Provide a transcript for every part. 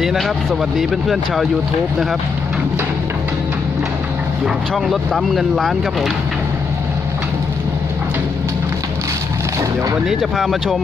ดีนะครับ สวัสดีเพื่อนๆชาว YouTube นะครับ อยู่กับช่องรถตั้มเงินล้านครับผม เดี๋ยววันนี้จะพามาชม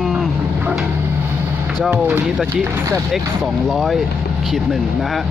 เจ้าฮิตาชิ ZX 200ขีดหนึ่งนะฮะ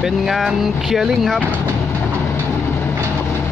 เป็นงานเคลียร์ลิงครับ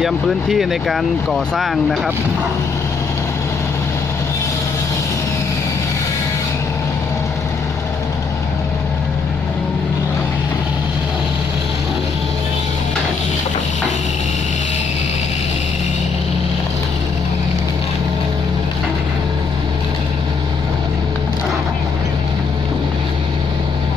ตรียมพื้นที่ในการก่อสร้างนะครับ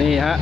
นี่ฮะ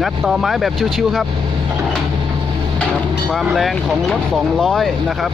งัดต่อไม้แบบชิวๆครับกับ ความแรงของรถ200 นะครับ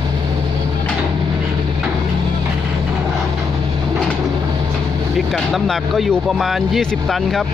พิกัดน้ำหนักก็อยู่ประมาณ 20 ตันครับ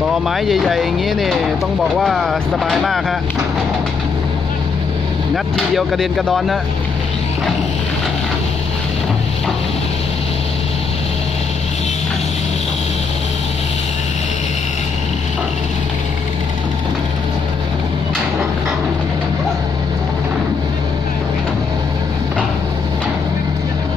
ต่อไม้ใหญ่ ๆ อย่างนี้นี่ต้องบอกว่าสบายมากฮะงัดทีเดียวกระเด็นกระดอนนะ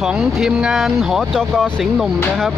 ของทีมงานหอจกสิงห์หนุ่มนะครับ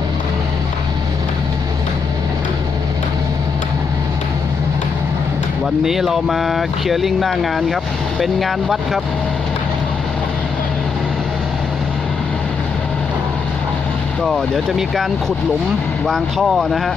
วันนี้เรามาเคลียร์ลิงหน้างานครับ เป็นงานวัดครับก็เดี๋ยวจะมีการขุดหลุมวางท่อนะฮะ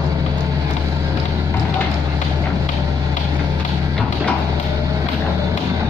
ห Thank you.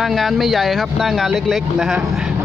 น้างานไม่ใหญ่ครับ หน้างานเล็กๆนะฮะ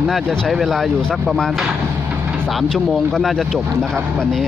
น่าจะใช้เวลาอยู่สักประมาณสามชั่วโมงก็น่าจะจบนะครับ วันนี้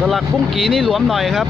สลั ปีนี่หลวมหน่อยครับ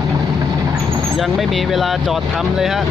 ยังไม่มีเวลาจอดทำเลยฮะ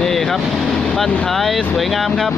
นี่ครับบ้านท้ายสวยงามครับ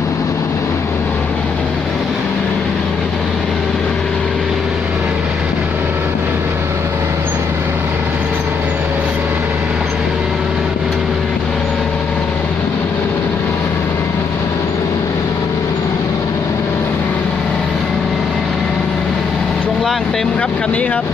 ช่วงล่าง เต็มครับคันนี้ครับ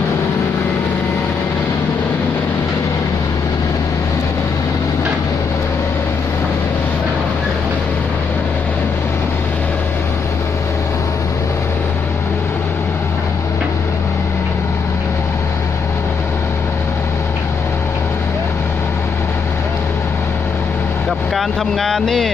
กับการทำงานนี่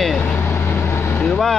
ถือว่า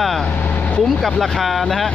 คุ้มกับราคานะฮะ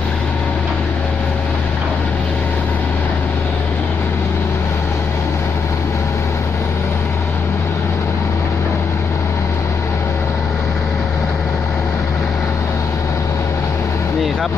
ครับ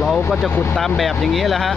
เราก็จะขุดตามแบบอย่างนี้แหละฮะ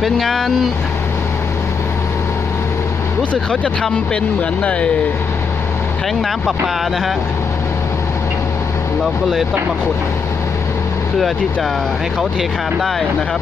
เป็นงาน รู้สึกเขาจะทำเป็นเหมือนในแทงน้ำประปานะฮะ เราก็เลยต้องมาขุด เพื่อที่จะให้เขาเทคานได้นะครับ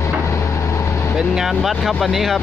เป็นงานวัดครับวันนี้ครับ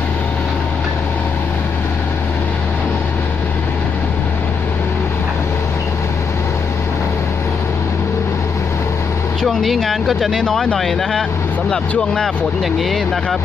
ช่วงนี้งานก็จะน้อยๆหน่อยนะฮะสำหรับช่วงหน้าฝนอย่างนี้นะครับ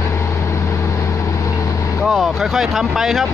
ก็ค่อยๆทำไปครับ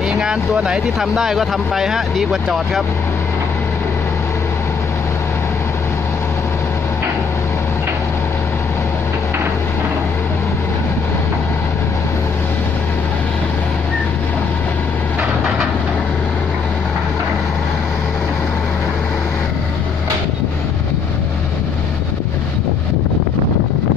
มีงานตัวไหนที่ทำได้ก็ทำไปฮะดีกว่าจอดครับ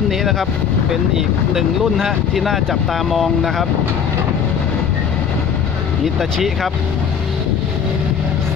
รุ่นนี้นะครับ เป็นอีกหนึ่งรุ่นฮะที่น่าจับตามองนะครับฮิตาชิครับ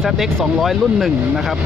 ZX 200 รุ่นหนึ่งนะครับ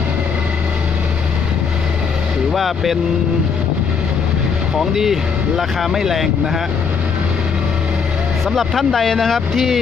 ถือว่าเป็นของดีราคาไม่แรงนะฮะสำหรับท่านใดนะครับที่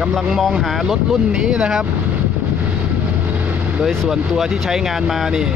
กำลังมองหารถรุ่นนี้นะครับ โดยส่วนตัวที่ใช้งานมานี่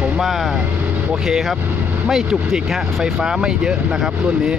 ผมว่าโอเคครับ ไม่จุกจิกฮะไฟฟ้าไม่เยอะนะครับ รุ่นนี้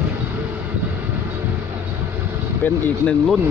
เป็นอีกหนึ่งรุ่น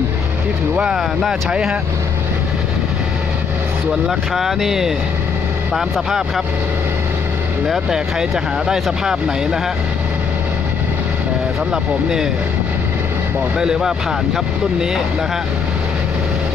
ที่ถือว่าน่าใช้ฮะส่วนราคานี่ตามสภาพครับ แล้วแต่ใครจะหาได้สภาพไหนนะฮะแต่สำหรับผมนี่บอกได้เลยว่าผ่านครับรุ่นนี้นะฮะ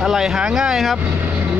อะไรหาง่ายครับ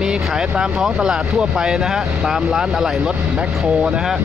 มีขายตามท้องตลาดทั่วไปนะฮะ ตามร้านอะไหล่รถแมคโครนะฮะ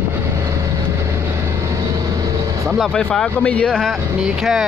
สำหรับไฟฟ้าก็ไม่เยอะฮะ มีแค่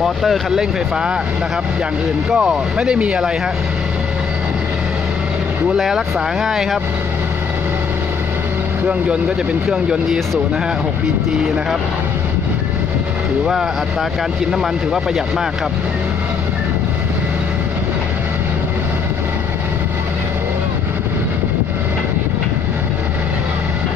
มอเตอร์คันเร่งไฟฟ้านะครับ อย่างอื่นก็ไม่ได้มีอะไรฮะ ดูแลรักษาง่ายครับ เครื่องยนต์ก็จะเป็นเครื่องยนต์ e s u นะฮะ 6BG นะครับ ถือว่าอัตราการกินน้ำมันถือว่าประหยัดมากครับ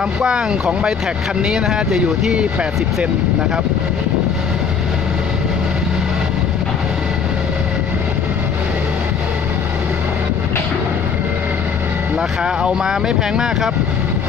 ความกว้างของไบแท็กคันนี้นะฮะจะอยู่ที่ 80 เซนนะครับราคาเอามาไม่แพงมากครับ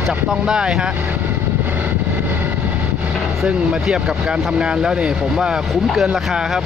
จับต้องได้ฮะ ซึ่งมาเทียบกับการทำงานแล้วเนี่ยผมว่าคุ้มเกินราคาครับ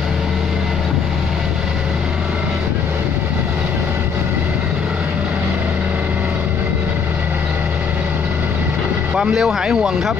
ความเร็วหายห่วงครับ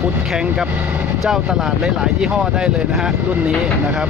ขุดแข่งกับเจ้าตลาดหลาย ๆ ยี่ห้อได้เลยนะฮะ รุ่นนี้นะครับ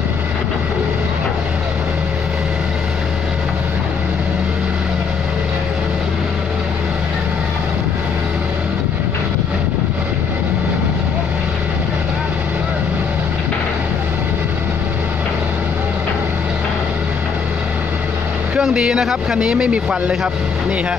เครื่องดีนะครับคันนี้ไม่มีควันเลยครับ นี่ฮะ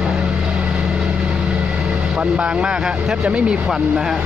ควันบางมากฮะแทบจะไม่มีควันนะฮะ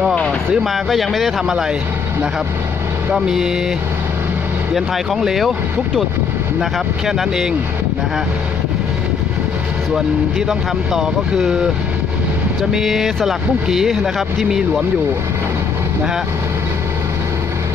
ก็ซื้อมาก็ยังไม่ได้ทำอะไรนะครับ ก็มีเรียนไทยของเหลวทุกจุดนะครับ แค่นั้นเองนะฮะส่วนที่ต้องทำต่อก็คือ จะมีสลักปุ้งกีนะครับที่มีหลวมอยู่ นะฮะ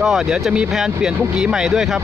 ก็เดี๋ยวจะมีแผนเปลี่ยนปุ้งกีใหม่ด้วยครับ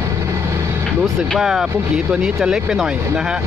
รู้สึกว่าปุ้งกีตัวนี้จะเล็กไปหน่อยนะฮะ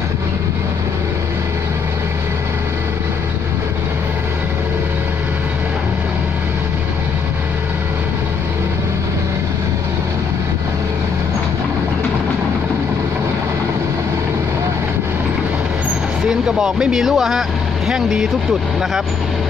ซีนกระบอกไม่มีรั่วฮะ แห้งดีทุกจุดนะครับ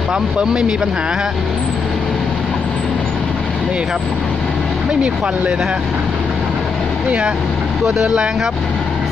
ปั๊มเปิมไม่มีปัญหาฮะ นี่ครับ ไม่มีควันเลยนะฮะนี่ฮะตัวเดินแรงครับ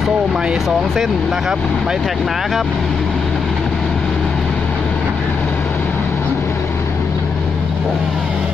โซ่ใหม่สองเส้นนะครับใบแท็กหนาครับ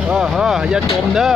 เออเอออย่าจมเด้อ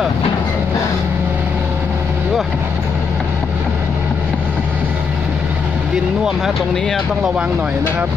ดินน่วมฮะตรงนี้ฮะต้องระวังหน่อยนะครับ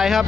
ายครับ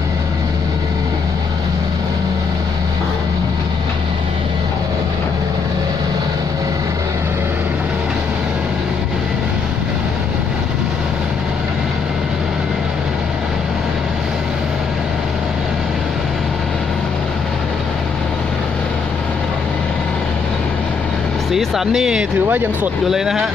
สีสันนี่ถือว่ายังสดอยู่เลยนะฮะ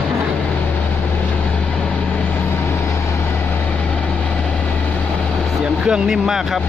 เครื่องนิ่มมากครับ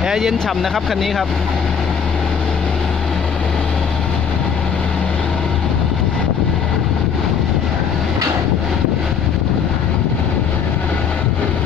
แอร์เย็นฉ่ำนะครับคันนี้ครับ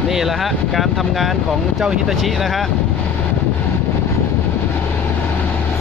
นี่แหละฮะ การทำงานของเจ้าฮิตาชินะฮะ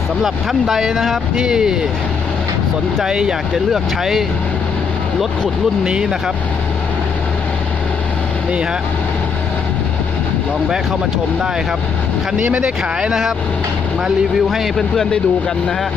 สำหรับท่านใดนะครับที่สนใจอยากจะเลือกใช้ รถขุดรุ่นนี้นะครับ นี่ฮะลองแวะเข้ามาชมได้ครับ คันนี้ไม่ได้ขายนะครับ มารีวิวให้เพื่อนๆได้ดูกันนะฮะ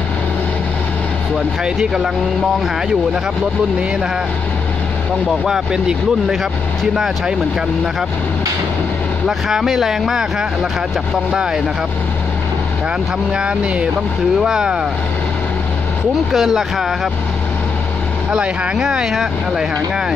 ส่วนใครที่กำลังมองหาอยู่นะครับ รถรุ่นนี้นะฮะ ต้องบอกว่าเป็นอีกรุ่นเลยครับ ที่น่าใช้เหมือนกันนะครับ ราคาไม่แรงมากฮะ ราคาจับต้องได้นะครับ การทำงานนี่ต้องถือว่าคุ้มเกินราคาครับ อะไรหาง่ายฮะอะไรหาง่าย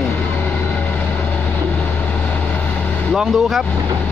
ลองดูครับ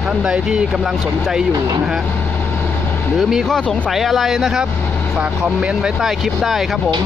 ท่านใดที่กำลังสนใจอยู่นะฮะหรือมีข้อสงสัยอะไรนะครับ ฝากคอมเมนต์ไว้ใต้คลิปได้ครับผม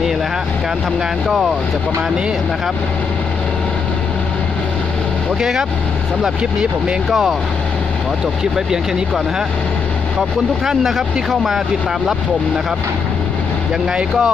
นี่แหละฮะการทำงานก็จะประมาณนี้นะครับ โอเคครับสำหรับคลิปนี้ผมเองก็ขอจบคลิปไว้เพียงแค่นี้ก่อนนะฮะขอบคุณทุกท่านนะครับที่เข้ามาติดตามรับชมนะครับยังไงก็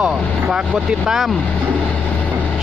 ฝากกดติดตาม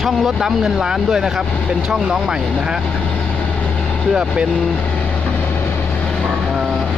ช่องรถดำเงินล้านด้วยนะครับ เป็นช่องน้องใหม่นะฮะเพื่อเป็น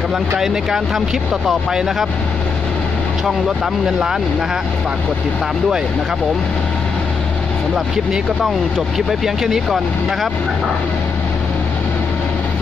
กำลังใจในการทำคลิปต่อๆไปนะครับ ช่องรถดำเงินล้านนะฮะฝากกดติดตามด้วยนะครับผมสำหรับคลิปนี้ก็ต้องจบคลิปไว้เพียงแค่นี้ก่อนนะครับ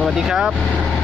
วัสดีครับ